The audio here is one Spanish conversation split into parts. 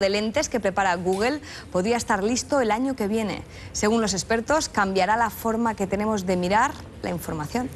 de lentes que prepara Google podría estar listo el año que viene. Según los expertos, cambiará la forma que tenemos de mirar la información.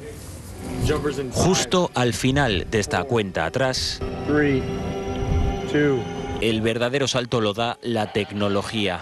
Justo al final de esta cuenta atrás, el verdadero salto lo da la tecnología.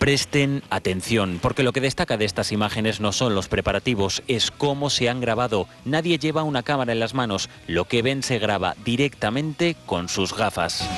Presten atención, porque lo que destaca de estas imágenes no son los preparativos, es cómo se han grabado. Nadie lleva una cámara en las manos, lo que ven se graba directamente con sus gafas.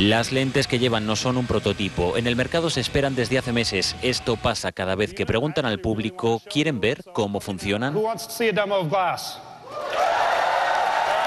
Las lentes que llevan no son un prototipo. En el mercado se esperan desde hace meses. Esto pasa cada vez que preguntan al público, ¿quieren ver cómo funcionan?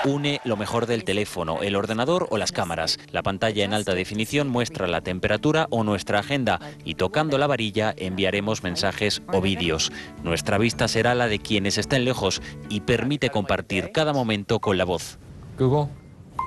Une lo mejor del teléfono, el ordenador o las cámaras. La pantalla en alta definición muestra la temperatura o nuestra agenda y tocando la varilla enviaremos mensajes o vídeos. Nuestra vista será la de quienes estén lejos y permite compartir cada momento con la voz.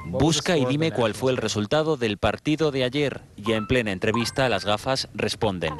Busca y dime cuál fue el resultado del partido de ayer. Y en plena entrevista las gafas responden.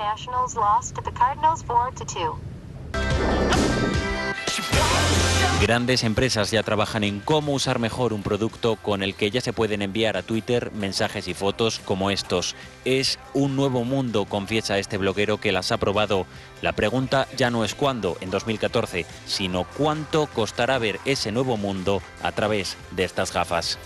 Grandes empresas ya trabajan en cómo usar mejor un producto con el que ya se pueden enviar a Twitter mensajes y fotos como estos. Es un nuevo mundo, confiesa este bloguero que las ha probado. La pregunta ya no es cuándo, en 2014, sino cuánto costará ver ese nuevo mundo a través de estas gafas.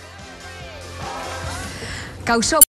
Causó